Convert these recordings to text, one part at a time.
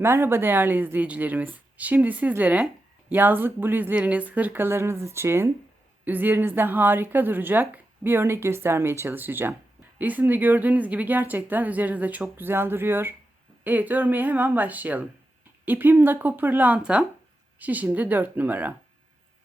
Merhaba değerli izleyicilerimiz. Şimdi sizlere yazlık bluzleriniz, hırkalarınız için üzerinizde harika duracak bir örnek göstermeye çalışacağım. Resimde gördüğünüz gibi gerçekten üzerinizde çok güzel duruyor. Evet örmeye hemen başlayalım. İpim Nako Pırlanta, şişimde 4 numara.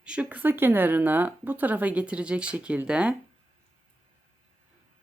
Şu kısa kenarını bu tarafa getirecek şekilde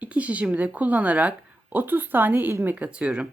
iki şişimi de kullanarak 30 tane ilmek atıyorum.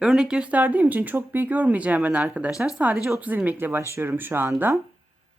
Örnek gösterdiğim için çok büyük örmeyeceğim ben arkadaşlar. Sadece 30 ilmekle başlıyorum şu anda.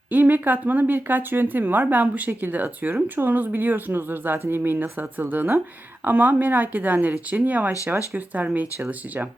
İlmek atmanın birkaç yöntemi var. Ben bu şekilde atıyorum. Çoğunuz biliyorsunuzdur zaten ilmeğin nasıl atıldığını. Ama merak edenler için yavaş yavaş göstermeye çalışacağım.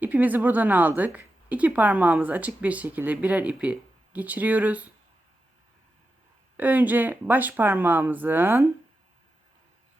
İpimizi buradan aldık. İki parmağımızı açık bir şekilde birer ipi geçiriyoruz. Önce baş parmağımızın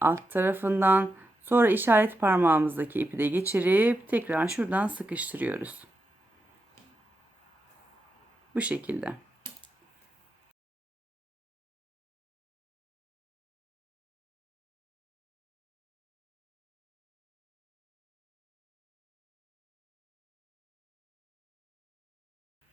alt tarafından sonra işaret parmağımızdaki ipi de geçirip tekrar şuradan sıkıştırıyoruz. Bu şekilde.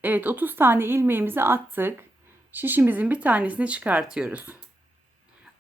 Evet 30 tane ilmeğimizi attık. Şişimizin bir tanesini çıkartıyoruz.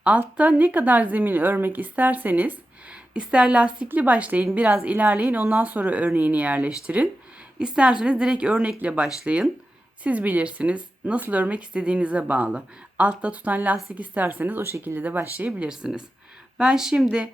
Altta ne kadar zemin örmek isterseniz ister lastikli başlayın biraz ilerleyin ondan sonra örneğini yerleştirin. İsterseniz direkt örnekle başlayın. Siz bilirsiniz nasıl örmek istediğinize bağlı. Altta tutan lastik isterseniz o şekilde de başlayabilirsiniz. Ben şimdi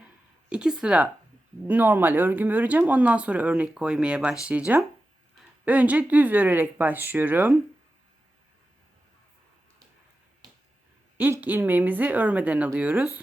iki sıra normal örgümü öreceğim. Ondan sonra örnek koymaya başlayacağım. Önce düz örerek başlıyorum. İlk ilmeğimizi örmeden alıyoruz.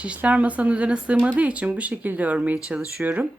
Şişler masanın üzerine sığmadığı için bu şekilde örmeye çalışıyorum.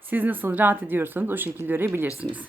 Siz nasıl rahat ediyorsanız o şekilde örebilirsiniz.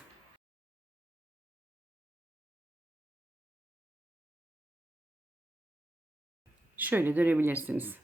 Şöyle dönebilirsiniz.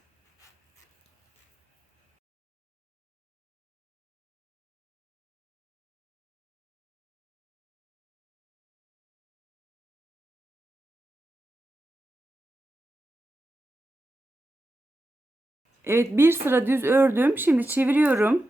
Evet bir sıra düz ördüm. Şimdi çeviriyorum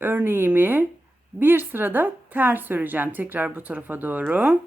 örneğimi. Bir sırada ters öreceğim. Tekrar bu tarafa doğru.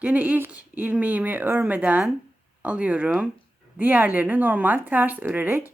Gene ilk ilmeğimi örmeden alıyorum. Diğerlerini normal ters örerek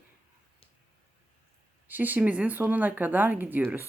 şişimizin sonuna kadar gidiyoruz.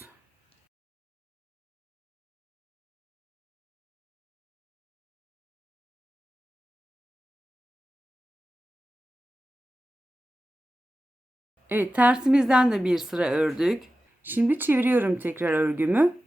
Evet tersimizden de bir sıra ördük. Şimdi çeviriyorum tekrar örgümü.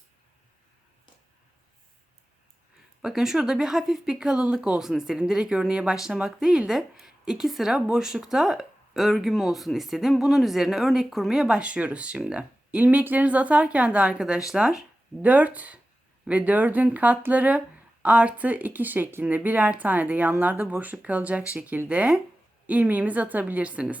Bakın şurada bir hafif bir kalınlık olsun istedim. Direkt örneğe başlamak değil de iki sıra boşlukta örgüm olsun istedim. Bunun üzerine örnek kurmaya başlıyoruz şimdi. İlmeklerinizi atarken de arkadaşlar 4 ve 4'ün katları artı 2 şeklinde birer tane de yanlarda boşluk kalacak şekilde ilmeğimizi atabilirsiniz.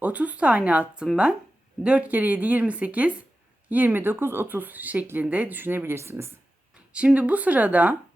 30 tane attım ben. 4 kere 7 28 29 30 şeklinde düşünebilirsiniz. Şimdi bu sırada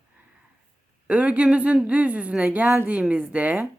Örgümüzün düz yüzüne geldiğimizde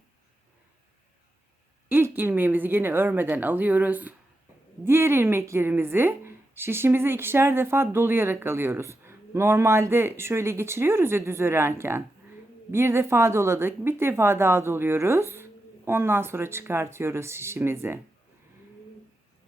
ilk ilmeğimizi yine örmeden alıyoruz. Diğer ilmeklerimizi şişimize ikişer defa dolayarak alıyoruz. Normalde şöyle geçiriyoruz ya düz örerken. Bir defa doladık, bir defa daha doluyoruz. Ondan sonra çıkartıyoruz şişimizi.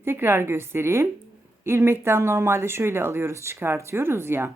Tekrar göstereyim. İlmekten normalde şöyle alıyoruz, çıkartıyoruz ya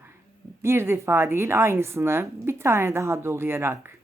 bir defa değil aynısını bir tane daha dolayarak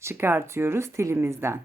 çıkartıyoruz telimizden.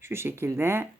Şu şekilde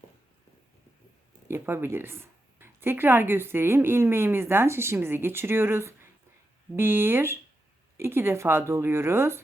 yapabiliriz. Tekrar göstereyim. ilmeğimizden şişimizi geçiriyoruz. Bir, iki defa doluyoruz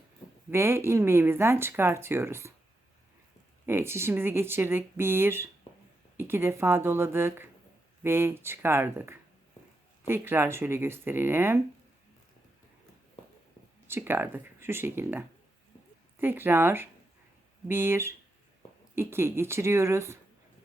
ve ilmeğimizden çıkartıyoruz. Evet şişimizi geçirdik. Bir, iki defa doladık ve çıkardık. Tekrar şöyle gösterelim. Çıkardık şu şekilde. Tekrar 1 2 geçiriyoruz.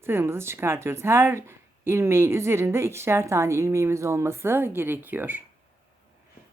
Tığımızı çıkartıyoruz. Her ilmeğin üzerinde ikişer tane ilmeğimiz olması gerekiyor.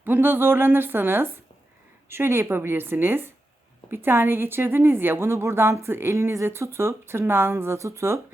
Bunda zorlanırsanız şöyle yapabilirsiniz. Bir tane geçirdiniz ya bunu buradan elinize tutup tırnağınıza tutup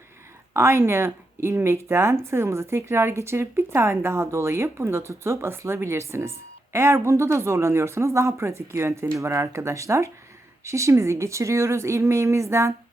aynı ilmekten tığımızı tekrar geçirip bir tane daha dolayıp bunda tutup asılabilirsiniz. Eğer bunda da zorlanıyorsanız daha pratik yöntemi var arkadaşlar. Şişimizi geçiriyoruz ilmeğimizden.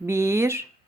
Bir,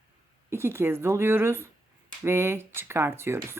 iki kez doluyoruz ve çıkartıyoruz.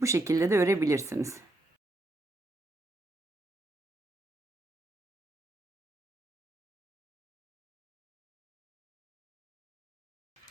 Bu şekilde de örebilirsiniz.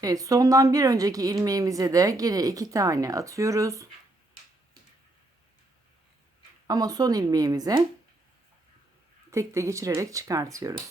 Evet, sondan bir önceki ilmeğimize de gene iki tane atıyoruz. Ama son ilmeğimize tek de geçirerek çıkartıyoruz.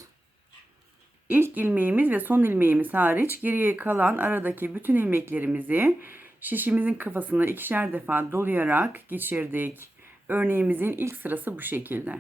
İlk ilmeğimiz ve son ilmeğimiz hariç geriye kalan aradaki bütün ilmeklerimizi şişimizin kafasına ikişer defa dolayarak geçirdik. Örneğimizin ilk sırası bu şekilde.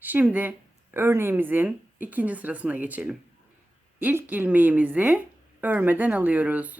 Şimdi örneğimizin ikinci sırasına geçelim. İlk ilmeğimizi örmeden alıyoruz.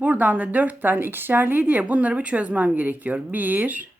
Buradan da 4 tane ikişerliydi ya bunları bir çözmem gerekiyor. 1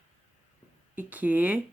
2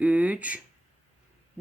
3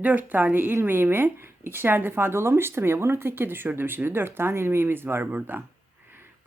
4 tane ilmeğimi ikişer defa dolamıştım ya bunu teke düşürdüm şimdi. 4 tane ilmeğimiz var burada.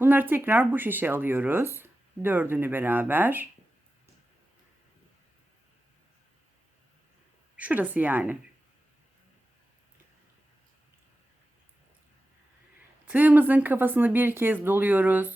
Bunları tekrar bu şişe alıyoruz. Dördünü beraber. Şurası yani. Tığımızın kafasını bir kez doluyoruz.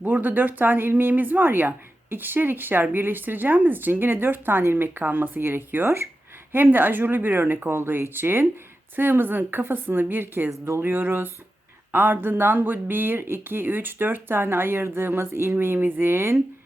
Burada 4 tane ilmeğimiz var ya. ikişer ikişer birleştireceğimiz için yine 4 tane ilmek kalması gerekiyor. Hem de ajurlu bir örnek olduğu için tığımızın kafasını bir kez doluyoruz. Ardından bu 1, 2, 3, 4 tane ayırdığımız ilmeğimizin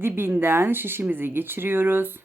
dibinden şişimizi geçiriyoruz.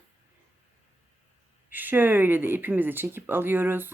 Şöyle de ipimizi çekip alıyoruz.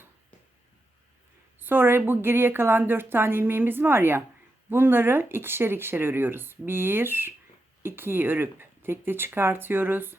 Sonra bu geriye kalan 4 tane ilmeğimiz var ya. Bunları ikişer ikişer örüyoruz. 1, 2'yi örüp tekte çıkartıyoruz.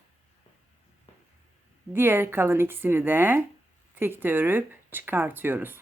Diğer kalan ikisini de tekte örüp çıkartıyoruz.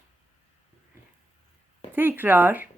Tekrar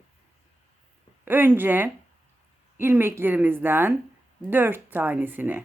önce ilmeklerimizden 4 tanesini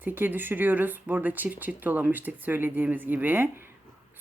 teke düşürüyoruz. Burada çift çift dolamıştık söylediğimiz gibi.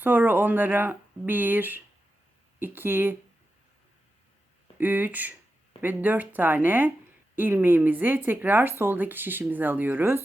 Sonra onlara 1, 2, 3 ve 4 tane ilmeğimizi tekrar soldaki şişimize alıyoruz.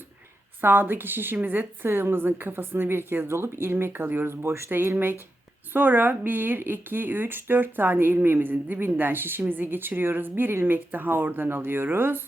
Sağdaki şişimize tığımızın kafasını bir kez dolup ilmek alıyoruz. Boşta ilmek. Sonra 1, 2, 3, 4 tane ilmeğimizin dibinden şişimizi geçiriyoruz. Bir ilmek daha oradan alıyoruz.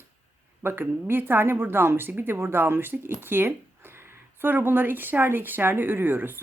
Bakın bir tane burada almıştık. Bir de burada almıştık. 2. Sonra bunları ikişerli ikişerli örüyoruz.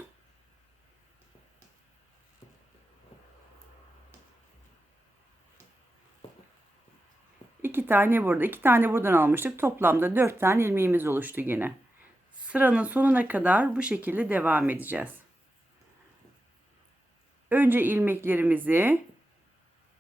İki tane burada, iki tane buradan almıştık. Toplamda dört tane ilmeğimiz oluştu yine. Sıranın sonuna kadar bu şekilde devam edeceğiz. Önce ilmeklerimizi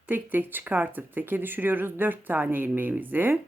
tek tek çıkartıp teke düşürüyoruz. Dört tane ilmeğimizi.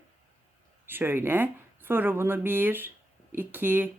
Şöyle. Sonra bunu bir, iki,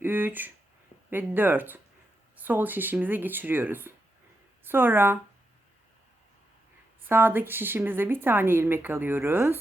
üç ve dört sol şişimize geçiriyoruz. Sonra Sağdaki şişimize bir tane ilmek alıyoruz.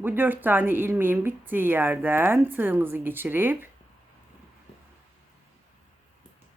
Bu dört tane ilmeğin bittiği yerden tığımızı geçirip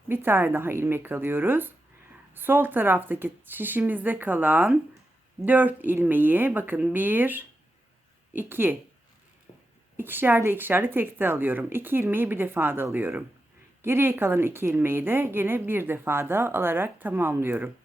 bir tane daha ilmek alıyoruz. Sol taraftaki şişimizde kalan 4 ilmeği bakın 1 2 ikişerli ikişerli tekte alıyorum. 2 ilmeği bir defada alıyorum. Geriye kalan 2 ilmeği de gene bir defada alarak tamamlıyorum.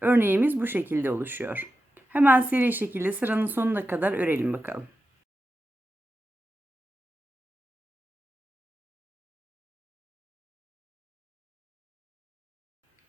Örneğimiz bu şekilde oluşuyor. Hemen seri şekilde sıranın sonuna kadar örelim bakalım.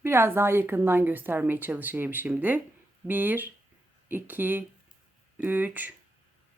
Biraz daha yakından göstermeye çalışayım şimdi. 1, 2, 3,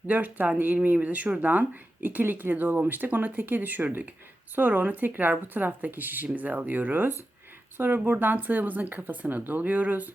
4 tane ilmeğimizi şuradan ikili ikili dolamıştık. Onu teke düşürdük. Sonra onu tekrar bu taraftaki şişimize alıyoruz. Sonra buradan tığımızın kafasına doluyoruz.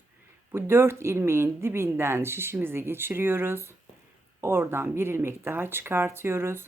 Bu 4 ilmeğin dibinden şişimizi geçiriyoruz. Oradan bir ilmek daha çıkartıyoruz.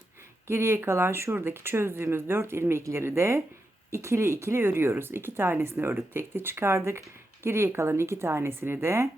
Geriye kalan şuradaki çözdüğümüz 4 ilmekleri de ikili ikili örüyoruz. 2 tanesini ördük tekte çıkardık. Geriye kalan 2 tanesini de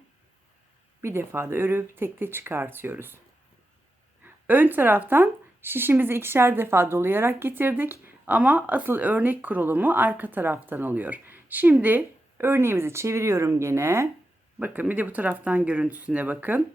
Bir defa da örüp tek tek çıkartıyoruz. Ön taraftan şişimizi ikişer defa dolayarak getirdik ama asıl örnek kurulumu arka taraftan oluyor. Şimdi örneğimizi çeviriyorum gene. Bakın bir de bu taraftan görüntüsüne bakın.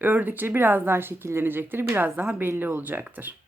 Ördükçe biraz daha şekillenecektir. Biraz daha belli olacaktır.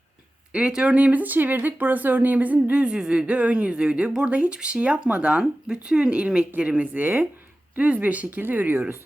Evet örneğimizi çevirdik. Burası örneğimizin düz yüzüydü, ön yüzüydü. Burada hiçbir şey yapmadan bütün ilmeklerimizi düz bir şekilde örüyoruz.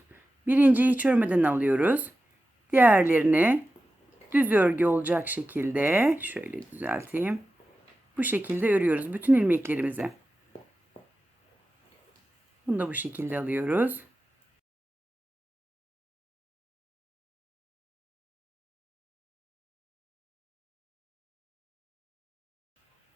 Birinciyi hiç örmeden alıyoruz. Diğerlerini düz örgü olacak şekilde şöyle düzelteyim. Bu şekilde örüyoruz bütün ilmeklerimizi. Bunu da bu şekilde alıyoruz.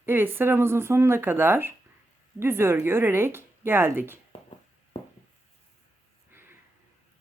Evet sıramızın sonuna kadar düz örgü örerek geldik.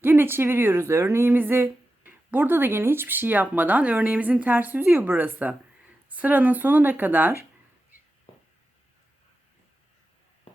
Yine çeviriyoruz örneğimizi. Burada da yine hiçbir şey yapmadan örneğimizin ters yüzü ya burası. Sıranın sonuna kadar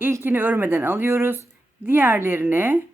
ilkini örmeden alıyoruz. Diğerlerini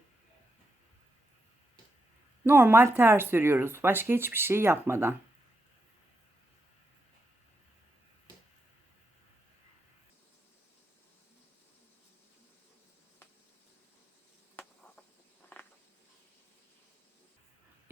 normal ters örüyoruz. Başka hiçbir şey yapmadan.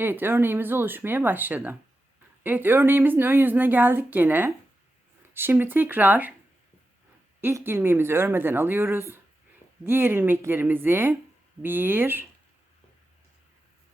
Evet örneğimiz oluşmaya başladı. Evet örneğimizin ön yüzüne geldik gene. Şimdi tekrar ilk ilmeğimizi örmeden alıyoruz. Diğer ilmeklerimizi bir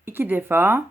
iki defa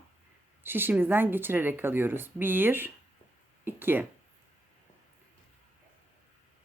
şişimizden geçirerek alıyoruz. Bir iki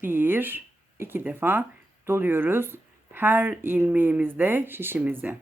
bir iki defa doluyoruz. Her ilmeğimizde şişimizi.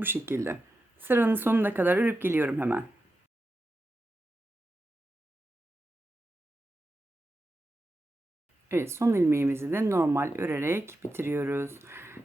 Bu şekilde. Sıranın sonuna kadar örüp geliyorum hemen. Evet son ilmeğimizi de normal örerek bitiriyoruz.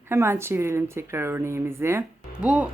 Hemen çevirelim tekrar örneğimizi. Bu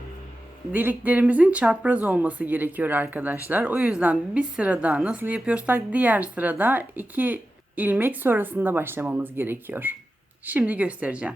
deliklerimizin çapraz olması gerekiyor arkadaşlar. O yüzden bir sırada nasıl yapıyorsak diğer sırada iki ilmek sonrasında başlamamız gerekiyor. Şimdi göstereceğim.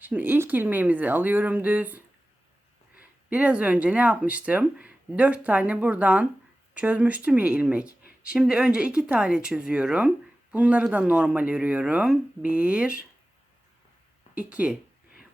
Şimdi ilk ilmeğimizi alıyorum düz. Biraz önce ne yapmıştım? 4 tane buradan çözmüştüm ya ilmek. Şimdi önce 2 tane çözüyorum. Bunları da normal örüyorum. 1 2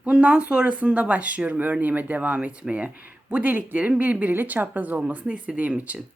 Bundan sonrasında başlıyorum örneğime devam etmeye. Bu deliklerin birbiriyle çapraz olmasını istediğim için.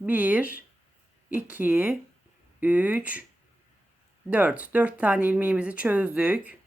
1 2 3 4 4 tane ilmeğimizi çözdük.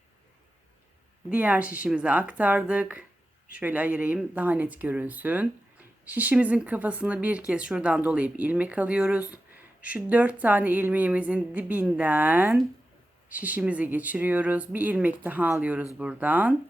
Diğer şişimize aktardık. Şöyle ayırayım daha net görünsün. Şişimizin kafasını bir kez şuradan dolayıp ilmek alıyoruz. Şu dört tane ilmeğimizin dibinden şişimizi geçiriyoruz. Bir ilmek daha alıyoruz buradan.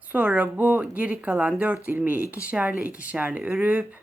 Sonra bu geri kalan dört ilmeği ikişerli ikişerli örüp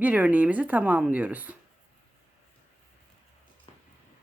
bir örneğimizi tamamlıyoruz.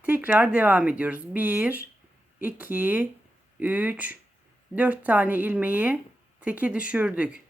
Tekrar devam ediyoruz. 1 2 3 4 tane ilmeği teke düşürdük.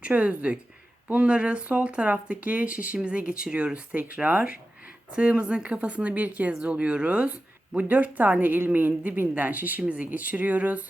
Çözdük. Bunları sol taraftaki şişimize geçiriyoruz tekrar. Tığımızın kafasını bir kez doluyoruz. Bu 4 tane ilmeğin dibinden şişimizi geçiriyoruz.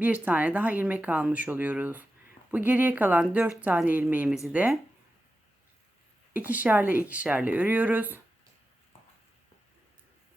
Bir tane daha ilmek almış oluyoruz. Bu geriye kalan 4 tane ilmeğimizi de ikişerle ikişerle örüyoruz.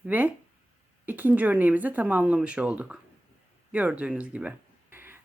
Ve ikinci örneğimizi tamamlamış olduk. Gördüğünüz gibi.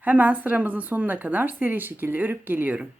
Hemen sıramızın sonuna kadar seri şekilde örüp geliyorum.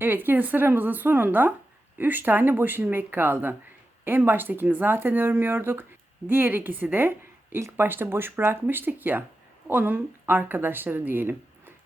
Evet yine sıramızın sonunda 3 tane boş ilmek kaldı. En baştakini zaten örmüyorduk. Diğer ikisi de ilk başta boş bırakmıştık ya. Onun arkadaşları diyelim.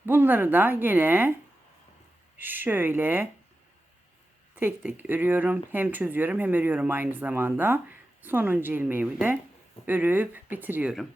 Bunları da gene şöyle tek tek örüyorum. Hem çözüyorum hem örüyorum aynı zamanda. Sonuncu ilmeğimi de örüp bitiriyorum.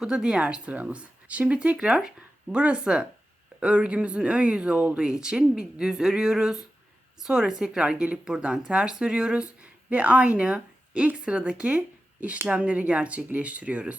Bu da diğer sıramız. Şimdi tekrar burası örgümüzün ön yüzü olduğu için bir düz örüyoruz. Sonra tekrar gelip buradan ters örüyoruz ve aynı ilk sıradaki işlemleri gerçekleştiriyoruz.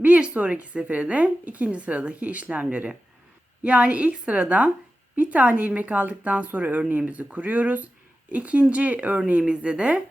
Bir sonraki sefere de ikinci sıradaki işlemleri. Yani ilk sırada bir tane ilmek aldıktan sonra örneğimizi kuruyoruz. İkinci örneğimizde de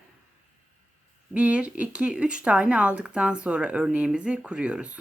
1, 2, 3 tane aldıktan sonra örneğimizi kuruyoruz.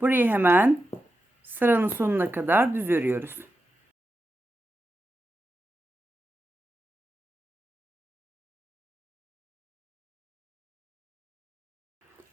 Burayı hemen sıranın sonuna kadar düz örüyoruz.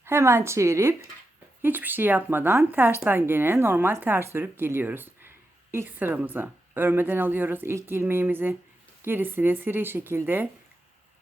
Hemen çevirip hiçbir şey yapmadan tersten gene normal ters örüp geliyoruz. İlk sıramızı örmeden alıyoruz ilk ilmeğimizi. Gerisini seri şekilde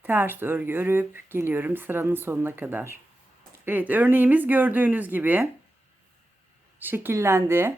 ters örgü örüp geliyorum sıranın sonuna kadar. Evet örneğimiz gördüğünüz gibi şekillendi.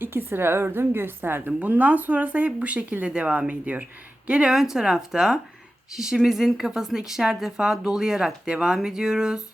İki sıra ördüm gösterdim. Bundan sonrası hep bu şekilde devam ediyor. Gene ön tarafta şişimizin kafasını ikişer defa dolayarak devam ediyoruz.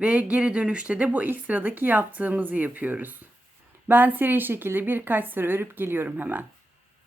Ve geri dönüşte de bu ilk sıradaki yaptığımızı yapıyoruz. Ben seri şekilde birkaç sıra örüp geliyorum hemen.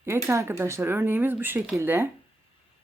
Evet arkadaşlar örneğimiz bu şekilde.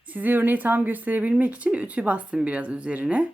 Size örneği tam gösterebilmek için ütü bastım biraz üzerine.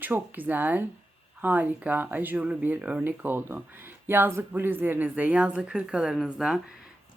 Çok güzel, harika, ajurlu bir örnek oldu. Yazlık bluzlerinizde, yazlık hırkalarınızda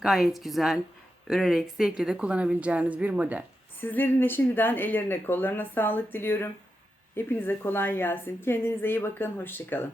gayet güzel örerek zevkle de kullanabileceğiniz bir model. Sizlerin de şimdiden ellerine kollarına sağlık diliyorum. Hepinize kolay gelsin. Kendinize iyi bakın. Hoşçakalın.